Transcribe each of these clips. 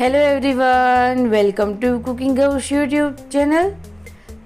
Hello everyone welcome to cooking house YouTube channel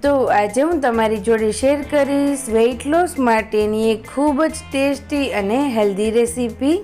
તો આજે હું તમારી જોડે શેર કરીશ વેઇટ લોસ માટેની એક ખૂબ જ ટેસ્ટી અને હેલ્ધી રેસીપી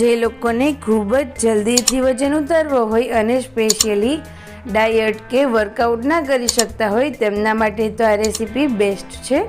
જે લોકોને ખૂબ જ જલ્દીથી વજન ઉતારવો હોય અને સ્પેશિયલી ડાયટ કે વર્કઆઉટ ના કરી શકતા હોય તેમના માટે તો આ રેસીપી બેસ્ટ છે.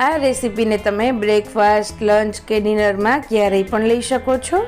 આ રેસીપીને તમે બ્રેકફાસ્ટ લંચ કે ડિનરમાં ક્યારેય પણ લઈ શકો છો.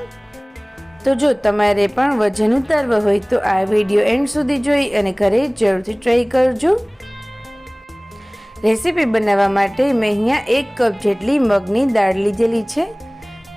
તો જો તમારે પણ વજન ઉતારવા હોય તો આ વીડિયો એન્ડ સુધી જોઈ અને ઘરે જરૂરથી ટ્રાય કરજો. રેસીપી બનાવવા માટે મેં અહીંયા એક કપ જેટલી મગની દાળ લીધેલી છે,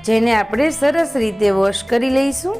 જેને આપણે સરસ રીતે વોશ કરી લઈશું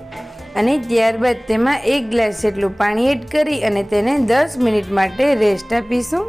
અને ત્યારબાદ તેમાં એક ગ્લાસ જેટલું પાણી એડ કરી અને તેને દસ મિનિટ માટે રેસ્ટ આપીશું.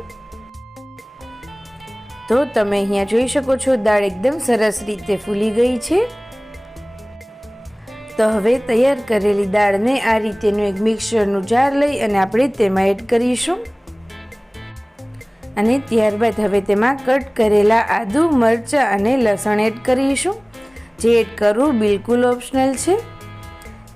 તો તમે અહીંયા જોઈ શકો છો, દાળ એકદમ સરસ રીતે ફૂલી ગઈ છે. તો હવે તૈયાર કરેલી દાળને આ રીતેનું એક મિક્સરનું જાર લઈ અને આપણે તેમાં એડ કરીશું. અને ત્યારબાદ હવે તેમાં કટ કરેલા આદુ, મરચાં અને લસણ એડ કરીશું. જે એડ કરવું બિલકુલ ઓપ્શનલ છે.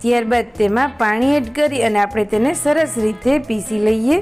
ત્યારબાદ તેમાં પાણી એડ કરી અને આપણે તેને સરસ રીતે પીસી લઈએ.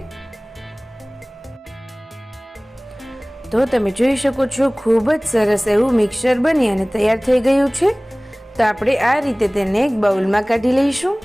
તો તમે જોઈ શકો છો, ખૂબ જ સરસ એવું મિક્સર બની અને તૈયાર થઈ ગયું છે. તો આપણે આ રીતે તેને એક બાઉલમાં કાઢી લઈશું.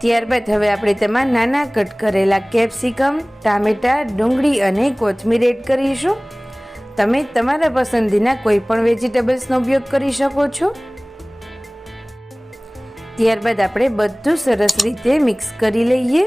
ત્યારબાદ હવે આપણે તેમાં નાના કટ કરેલા કેપ્સિકમ, ટામેટાં, ડુંગળી અને કોથમીર એડ કરીશું. તમે તમારા પસંદીના કોઈ પણ વેજીટેબલ્સનો ઉપયોગ કરી શકો છો. ત્યારબાદ આપણે બધું સરસ રીતે મિક્સ કરી લઈએ.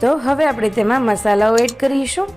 તો હવે આપણે તેમાં મસાલાઓ એડ કરીશું.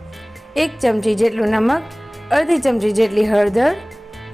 એક ચમચી જેટલું નમક અડધી ચમચી જેટલી હળદર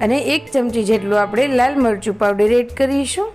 અને એક ચમચી જેટલું આપણે લાલ મરચું પાવડર એડ કરીશું.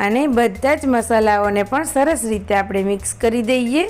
અને બધા જ મસાલાઓને પણ સરસ રીતે આપણે મિક્સ કરી દઈએ.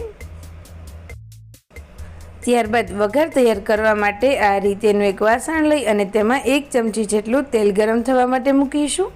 ત્યારબાદ વઘાર તૈયાર કરવા માટે આ રીતેનું એક વાસણ લઈ અને તેમાં એક ચમચી જેટલું તેલ ગરમ થવા માટે મૂકીશું.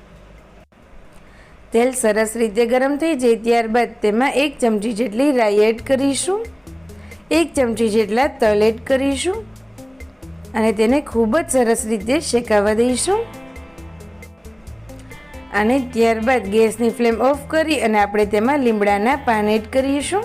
તેલ સરસ રીતે ગરમ થઈ જાય ત્યારબાદ તેમાં એક ચમચી જેટલી રાઈ એડ કરીશું. એક ચમચી જેટલા તલ એડ કરીશું. અને તેને ખૂબ જ સરસ રીતે શેકાવા દઈશું. અને ત્યારબાદ ગેસની ફ્લેમ ઓફ કરી અને આપણે તેમાં લીમડાના પાન એડ કરીશું.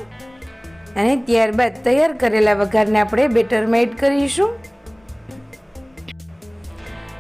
અને ત્યારબાદ તૈયાર કરેલા વઘારને આપણે બેટરમાં એડ કરીશું.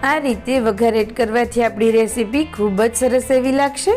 આ રીતે વઘાર એડ કરવાથી આપણી રેસીપી ખૂબ જ સરસ એવી લાગશે.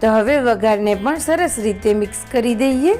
તો હવે વઘારને પણ સરસ રીતે મિક્સ કરી દઈએ.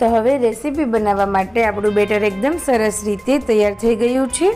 તો હવે રેસીપી બનાવવા માટે આપણું બેટર એકદમ સરસ રીતે તૈયાર થઈ ગયું છે.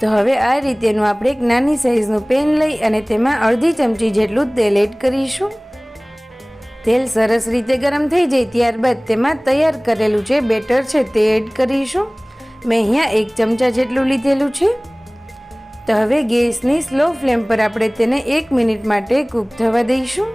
તો હવે આ રીતેનું આપણે એક નાની સાઇઝનું પેન લઈ અને તેમાં અડધી ચમચી જેટલું તેલ એડ કરીશું. તેલ સરસ રીતે ગરમ થઈ જાય ત્યારબાદ તેમાં તૈયાર કરેલું જે બેટર છે તે એડ કરીશું. મેં અહીંયા એક ચમચા જેટલું લીધેલું છે. તો હવે ગેસની સ્લો ફ્લેમ પર આપણે તેને એક મિનિટ માટે કૂક થવા દઈશું.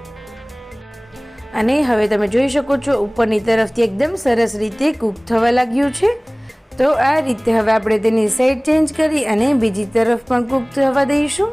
અને હવે તમે જોઈ શકો છો, ઉપરની તરફથી એકદમ સરસ રીતે કૂક થવા લાગ્યું છે. તો આ રીતે હવે આપણે તેની સાઈડ ચેન્જ કરી અને બીજી તરફ પણ કૂક થવા દઈશું.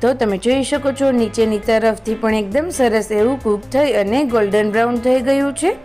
તો તમે જોઈ શકો છો, નીચેની તરફથી પણ એકદમ સરસ એવું કૂક થઈ અને ગોલ્ડન બ્રાઉન થઈ ગયું છે.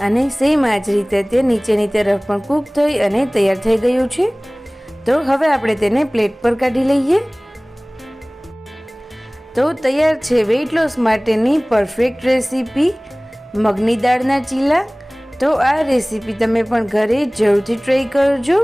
અને સેમ આ જ રીતે તે નીચેની તરફ પણ કૂક થઈ અને તૈયાર થઈ ગયું છે. તો હવે આપણે તેને પ્લેટ પર કાઢી લઈએ. તો તૈયાર છે વેઇટ લોસ માટેની પરફેક્ટ રેસીપી મગની દાળના ચીલા. તો આ રેસીપી તમે પણ ઘરે જરૂરથી ટ્રાય કરજો.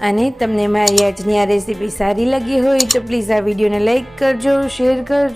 અને તમને મારી આજની આ રેસીપી સારી લાગી હોય તો પ્લીઝ આ વિડીયોને લાઇક કરજો શેર કરજો.